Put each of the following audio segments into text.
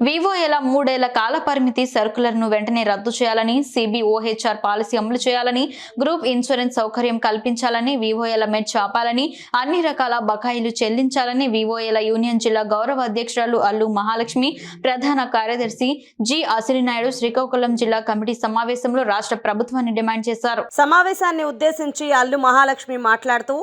వివోఏల మూడేళ్ళ కాల పరిమితి సరుకులను వెంటనే రద్దు చేయాలని సిబిఓహెచ్ఆర్ పాలసీ అమలు చేయాలని గ్రూప్ ఇన్సూరెన్స్ సౌకర్యం కల్పించాలని వివోఏల మెడ్ చాపాలని అన్ని రకాల బకాయిలు చెల్లించాలని వివోఏల యూనియన్ జిల్లా గౌరవ అధ్యక్షురాలు అల్లు మహాలక్ష్మి ప్రధాన కార్యదర్శి జి అసిరినాయుడు శ్రీకాకుళం జిల్లా కమిటీ సమావేశంలో రాష్ట్ర ప్రభుత్వాన్ని డిమాండ్ చేశారు. సమావేశాన్ని ఉద్దేశించి అల్లు మహాలక్ష్మి మాట్లాడుతూ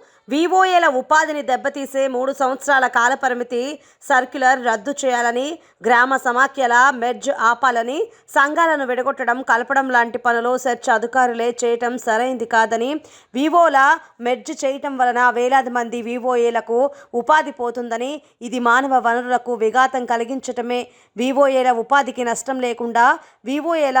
వివోఏల ఉపాధిని దెబ్బతీసే మూడు సంవత్సరాల కాలపరిమితి సర్క్యులర్ రద్దు చేయాలని గ్రామ సమాఖ్యల మెర్జ్ ఆపాలని సంఘాలను విడగొట్టడం కలపడం లాంటి పనులు సెర్చ్ అధికారులే చేయటం సరైంది కాదని వివోల మెర్జ్ చేయటం వలన వేలాది మంది వివోఏలకు ఉపాధి పోతుందని ఇది మానవ వనరులకు విఘాతం కలిగించటమే. వివోఏల ఉపాధికి నష్టం లేకుండా వివోఏల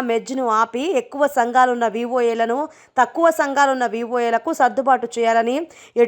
మెర్జ్ను ఆపి ఎక్కువ సంఘాలున్న వివోఏలను తక్కువ సంఘాలున్న వివోఏలకు సర్దుబాటు చేయాలని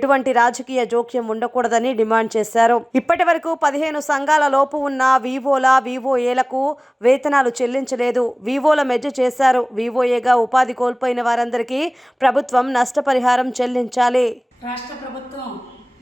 ఎటువంటి రాజకీయ జోక్యం ఉండకూడదని డిమాండ్ చేశారు. ఇప్పటి వరకు పదిహేను సంఘాల లోపు ఉన్న వివోల వివోఏలకు వేతనాలు చెల్లించలేదు. వివోల మెజ్జ చేశారు. వివోఏగా ఉపాధి కోల్పోయిన వారందరికీ ప్రభుత్వం నష్టపరిహారం చెల్లించాలి. రాష్ట్ర ప్రభుత్వం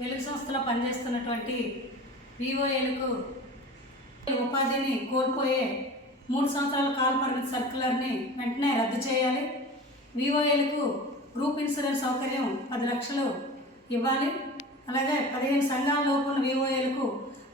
వెలుగు సంస్థలో పనిచేస్తున్నటువంటి వివోఏలకు ఉపాధిని కోల్పోయే మూడు సంవత్సరాల కాల పరిమితి సర్కులర్ని వెంటనే రద్దు చేయాలి. వివోఏలకు గ్రూప్ ఇన్సూరెన్స్ సౌకర్యం పది లక్షలు ఇవ్వాలి. అలాగే పదిహేను సంఘాల లోపు వివోఏలకు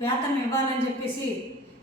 వేతనం ఇవ్వాలని చెప్పేసి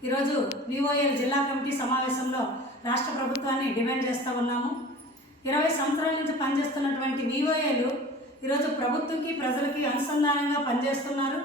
ఈరోజు వివోఏల జిల్లా కమిటీ సమావేశంలో రాష్ట్ర ప్రభుత్వాన్ని డిమాండ్ చేస్తూ ఉన్నాము. ఇరవై సంవత్సరాల నుంచి పనిచేస్తున్నటువంటి వివోఏలు ఈరోజు ప్రభుత్వంకి ప్రజలకి అనుసంధానంగా పనిచేస్తున్నారు.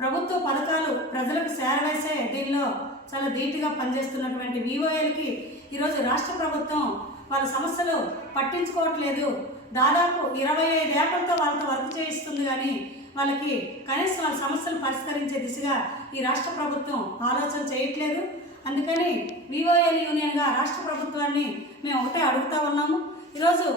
ప్రభుత్వ పథకాలు ప్రజలకు చేరవేసే దీనిలో చాలా ధీటుగా పనిచేస్తున్నటువంటి వివోఏలకి ఈరోజు రాష్ట్ర ప్రభుత్వం వాళ్ళ సమస్యలు పట్టించుకోవట్లేదు. దాదాపు ఇరవై ఐదు ఏళ్ళతో వాళ్ళతో వర్క్ చేయిస్తుంది కానీ వాళ్ళకి కనీసం వాళ్ళ సమస్యలు పరిష్కరించే దిశగా ఈ రాష్ట్ర ప్రభుత్వం ఆలోచన చేయట్లేదు. అందుకని వివోఎల్ యూనియన్గా రాష్ట్ర ప్రభుత్వాన్ని మేము ఒకటే అడుగుతా ఉన్నాము. ఈరోజు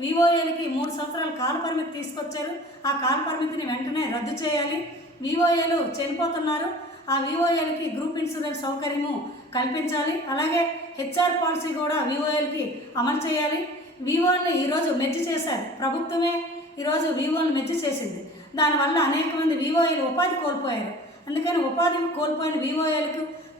వివోఏలకి మూడు సంవత్సరాల కాల పరిమితి తీసుకొచ్చారు. ఆ కాల పరిమితిని వెంటనే రద్దు చేయాలి. వివోఏలు చనిపోతున్నారు. ఆ వివోఏలకి గ్రూప్ ఇన్సూరెన్స్ సౌకర్యము కల్పించాలి. అలాగే హెచ్ఆర్ పాలసీ కూడా వివోఎల్కి అమలు చేయాలి. వివోఎల్ని ఈరోజు మెర్జి చేశారు. ప్రభుత్వమే ఈరోజు వివోని మెర్జి చేసింది. దానివల్ల అనేక మంది వివోఎల్ ఉపాధి కోల్పోయారు. అందుకని ఉపాధి కోల్పోయిన వివోఎల్కు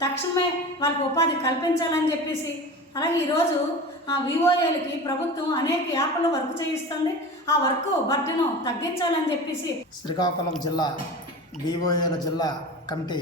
తక్షణమే వాళ్ళకి ఉపాధి కల్పించాలని చెప్పేసి అలాగే ఈరోజు ఆ వివోఏలకి ప్రభుత్వం అనేక యాప్లు వర్క్ చేయిస్తుంది. ఆ వర్క్ బట్టను తగ్గించాలని చెప్పేసి శ్రీకాకుళం జిల్లా వివోఏల జిల్లా కమిటీ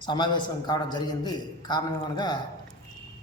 సమావేశం కావడం జరిగింది. కారణం ఏమనగా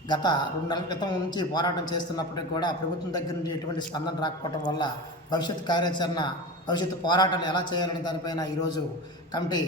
గత రెండు నెలల క్రితం నుంచి పోరాటం చేస్తున్నప్పటికీ కూడా ప్రభుత్వం దగ్గర నుంచి ఎటువంటి స్పందన రాకపోవడం వల్ల భవిష్యత్తు కార్యాచరణ భవిష్యత్తు పోరాటాన్ని ఎలా చేయాలనే దానిపైన ఈరోజు కమిటీ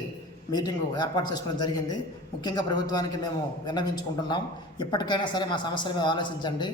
మీటింగు ఏర్పాటు చేసుకోవడం జరిగింది. ముఖ్యంగా ప్రభుత్వానికి మేము విన్నవించుకుంటున్నాం. ఇప్పటికైనా సరే మా సమస్యల మీద ఆలోచించండి.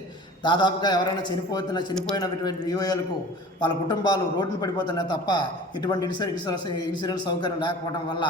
దాదాపుగా ఎవరైనా చనిపోతున్న చనిపోయినటువంటి వివోఏలకు వాళ్ళ కుటుంబాలు రోడ్డున పడిపోతున్నాయి తప్ప ఇటువంటి ఇన్సూరెన్స్ ఇన్సూరెన్స్ సౌకర్యం లేకపోవడం వల్ల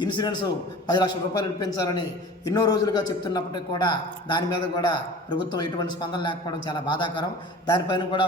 ఇన్సూరెన్స్ పది లక్షల రూపాయలు ఇప్పించాలని ఎన్నో రోజులుగా చెప్తున్నప్పటికీ కూడా దాని మీద కూడా ప్రభుత్వం ఎటువంటి స్పందన లేకపోవడం చాలా బాధాకరం. దానిపైన కూడా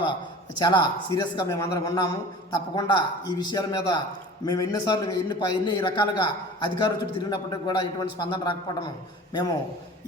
చాలా సీరియస్గా మేమందరం ఉన్నాము. తప్పకుండా ఈ విషయాల మీద మేము ఎన్నిసార్లు ఎన్ని ఎన్ని రకాలుగా అధికారుల చుట్టూ తిరిగినప్పటికీ కూడా ఎటువంటి స్పందన రాకపోవడం మేము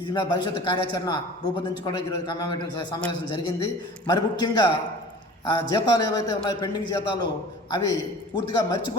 ఇది మీద భవిష్యత్తు కార్యాచరణ రూపొందించుకోవడానికి ఈరోజు కమ్యూనిటీ సమావేశం జరిగింది. మరి ముఖ్యంగా ఆ జీతాలు ఏవైతే ఉన్నాయో పెండింగ్ జీతాలు అవి పూర్తిగా మర్చిపోయి